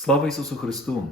Слава Ісусу Христу!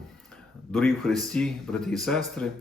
Дорогі в Христі, брати і сестри!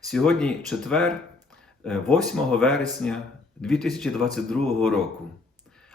Сьогодні четвер, е, 8 вересня 2022 року.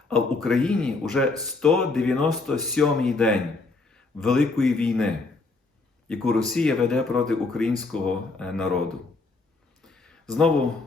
А в Україні уже 197-й день Великої війни, яку Росія веде проти українського е, народу. Знову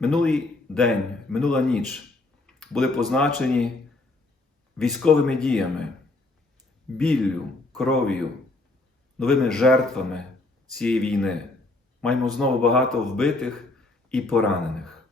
минулий день, минула ніч були позначені військовими діями, біллю, кров'ю, новими жертвами цієї війни. Маємо знову багато вбитих і поранених.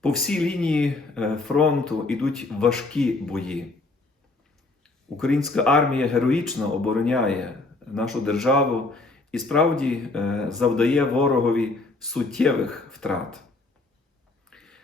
По всій лінії е, фронту йдуть важкі бої. Українська армія героїчно обороняє нашу державу і справді е, завдає ворогові суттєвих втрат.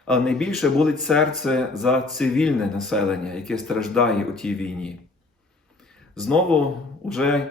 Але найбільше болить серце за цивільне населення, яке страждає у тій війні. Знову, уже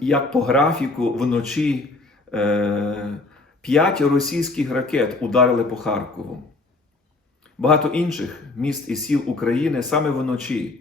як по графіку, вночі е, п'ять російських ракет ударили по Харкову. Багато інших міст і сіл України саме вночі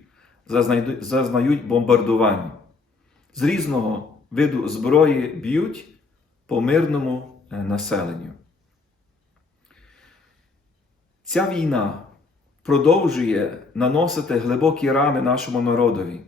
зазнають бомбардувань. З різного виду зброї б'ють по мирному е, населенню. Ця війна продовжує наносити глибокі рани нашому народові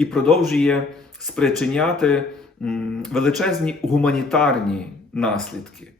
і продовжує спричиняти величезні гуманітарні наслідки.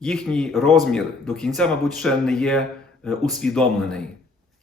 Їхній розмір до кінця, мабуть, ще не є е, усвідомлений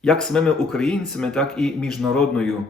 як самими українцями, так і міжнародною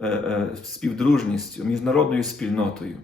е, е, співдружністю, міжнародною спільнотою.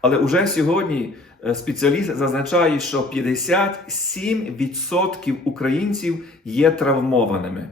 Але уже сьогодні спеціалісти зазначають, що 57% українців є травмованими,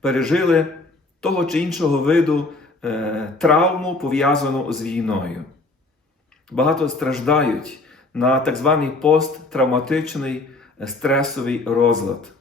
пережили того чи іншого виду е, травму, пов'язану з війною. Багато страждають на так званий посттравматичний е, стресовий розлад.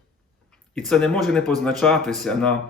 І це не може не позначатися на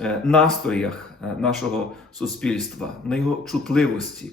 е, настроях е, нашого суспільства, на його чутливості,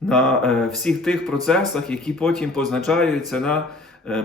на всіх тих процесах, які потім позначаються на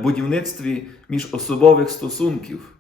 будівництві міжособових стосунків.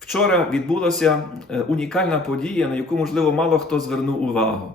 Вчора відбулася е, унікальна подія, на яку, можливо, мало хто звернув увагу.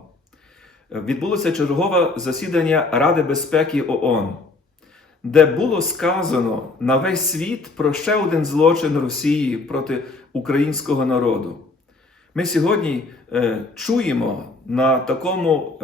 Е, Відбулося чергове засідання Ради безпеки ООН, де було сказано на весь світ про ще один злочин Росії проти українського народу. Ми сьогодні е, чуємо на такому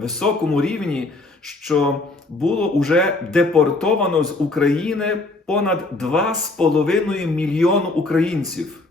високому рівні, що було уже депортовано з України понад 2,5 мільйону українців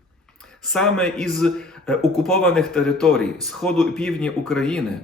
саме із е, окупованих територій Сходу і півдня України.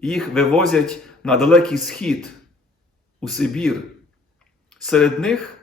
Їх вивозять на далекий схід, у Сибір. Серед них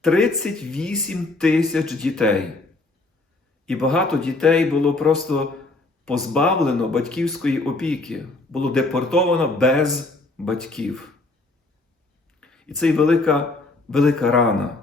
38 тисяч дітей. І багато дітей було просто позбавлено батьківської опіки, було депортовано без батьків. І це й велика, велика рана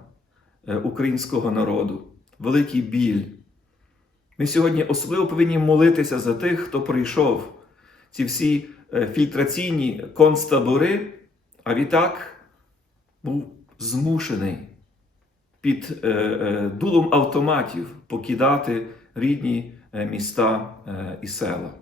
е, українського народу, великий біль. Ми сьогодні особливо повинні молитися за тих, хто пройшов ці всі е, фільтраційні концтабори, а відтак був змушений під е, е, дулом автоматів покидати рідні міста і села.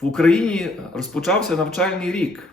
В Україні розпочався навчальний рік.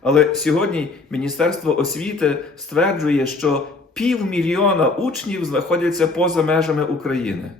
Але сьогодні Міністерство освіти стверджує, що півмільйона учнів знаходяться поза межами України.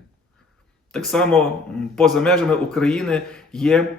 Так само поза межами України є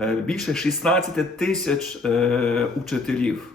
е, більше 16 тисяч е, учителів.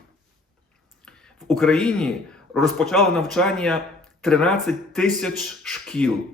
В Україні розпочало навчання 13 тисяч шкіл,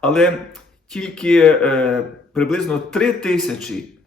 але тільки е, приблизно 3 тисячі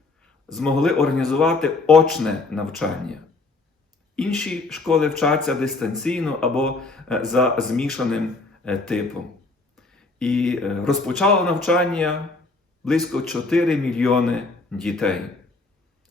змогли організувати очне навчання. Інші школи вчаться дистанційно або е, за змішаним е, типом. І е, розпочало навчання близько 4 мільйони дітей.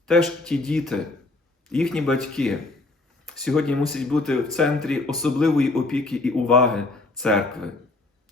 Теж ті діти, їхні батьки сьогодні мусять бути в центрі особливої опіки і уваги церкви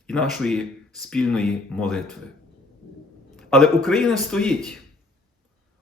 і нашої спільної молитви. Але Україна стоїть,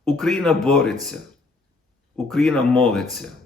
Україна бореться, Україна молиться.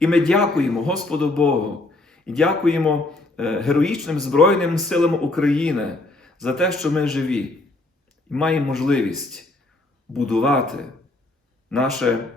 І ми дякуємо Господу Богу і дякуємо е, героїчним Збройним силам України за те, що ми живі. і маємо можливість будувати наше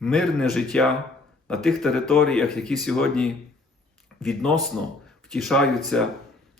мирне життя на тих територіях, які сьогодні відносно втішаються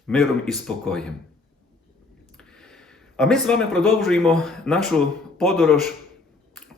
миром і спокоєм. А ми з вами продовжуємо нашу подорож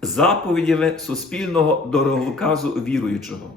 заповідями суспільного дороговказу віруючого.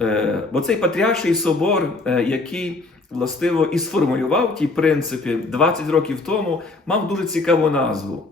Е, Бо цей патріарший собор, е, який властиво і сформулював ті принципи 20 років тому, мав дуже цікаву назву.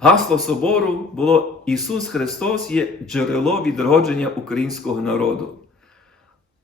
Гасло собору було Ісус Христос є джерело відродження українського народу.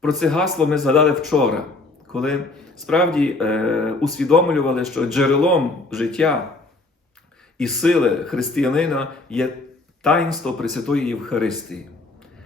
Про це гасло ми згадали вчора, коли справді е, усвідомлювали, що джерелом життя і сили християнина є таїнство Пресвятої Євхаристії,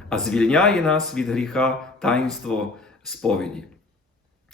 а звільняє нас від гріха таїнство сповіді.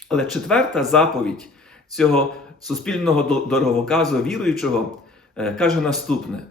Але четверта заповідь цього суспільного до- дороговказу віруючого е, каже наступне: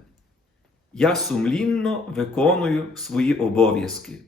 Я сумлінно виконую свої обов'язки,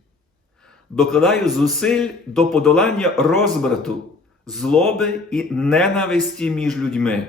докладаю зусиль до подолання розбрату, злоби і ненависті між людьми.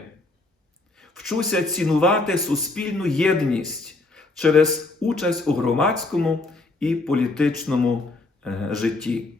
Вчуся цінувати суспільну єдність через участь у громадському і політичному е, житті.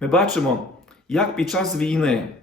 Ми бачимо, як під час війни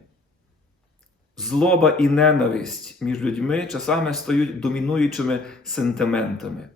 злоба і ненависть між людьми часами стають домінуючими сентиментами.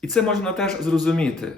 І це можна теж зрозуміти,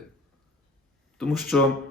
тому що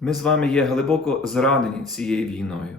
ми з вами є глибоко зранені цією війною.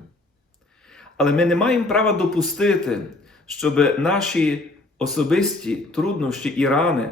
Але ми не маємо права допустити, щоб наші особисті труднощі і рани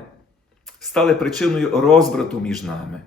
стали причиною розбрату між нами.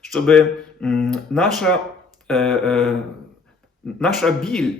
Щоб наша, е, е, наша біль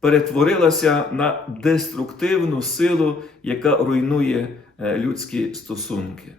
перетворилася на деструктивну силу, яка руйнує е, людські стосунки.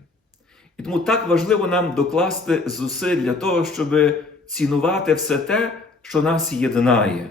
І тому так важливо нам докласти зусиль для того, щоб цінувати все те, що нас єднає,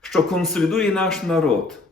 що консолідує наш народ.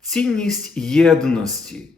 Цінність єдності,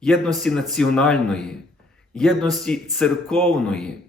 єдності національної, єдності церковної,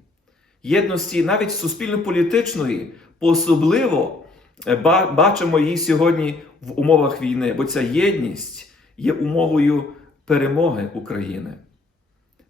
єдності навіть суспільно-політичної, особливо е, бачимо її сьогодні в умовах війни, бо ця єдність є умовою перемоги України.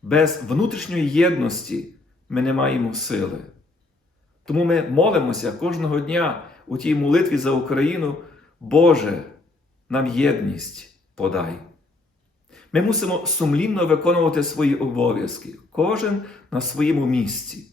Без внутрішньої єдності ми не маємо сили. Тому ми молимося кожного дня у тій молитві за Україну, Боже, нам єдність подай. Ми мусимо сумлінно виконувати свої обов'язки, кожен на своєму місці.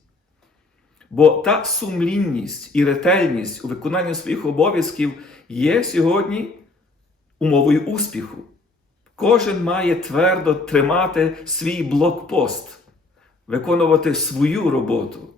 Бо та сумлінність і ретельність у виконанні своїх обов'язків є сьогодні умовою успіху. Кожен має твердо тримати свій блокпост, виконувати свою роботу,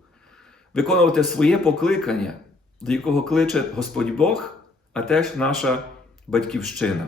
виконувати своє покликання, до якого кличе Господь Бог, а теж наша батьківщина.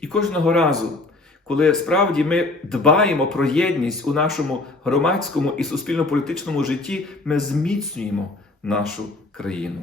І кожного разу, коли справді ми дбаємо про єдність у нашому громадському і суспільно-політичному житті, ми зміцнюємо нашу країну.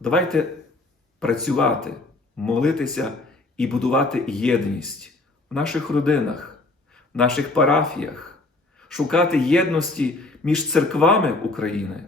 Давайте працювати, молитися і будувати єдність в наших родинах, в наших парафіях, шукати єдності між церквами України,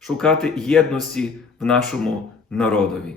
шукати єдності в нашому народові.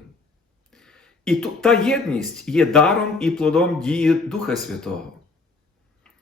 І та єдність є даром і плодом дії Духа Святого.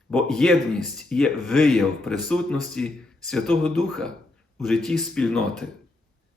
Бо єдність є вияв присутності Святого Духа у житті спільноти,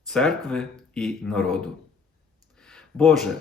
церкви і народу. Боже,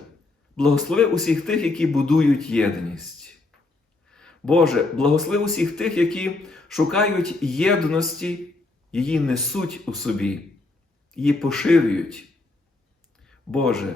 благослови усіх тих, які будують єдність. Боже, благослови усіх тих, які шукають єдності, її несуть у собі, її поширюють. Боже,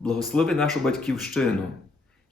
благослови нашу батьківщину,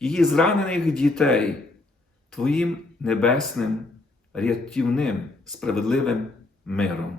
її зранених дітей, Твоїм небесним, рятівним, справедливим миром.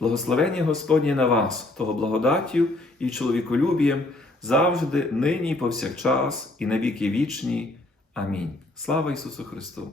Благословення Господнє на вас, того благодаттю і чоловіколюбієм, завжди, нині, повсякчас, і на віки вічні. Амінь. Слава Ісусу Христу!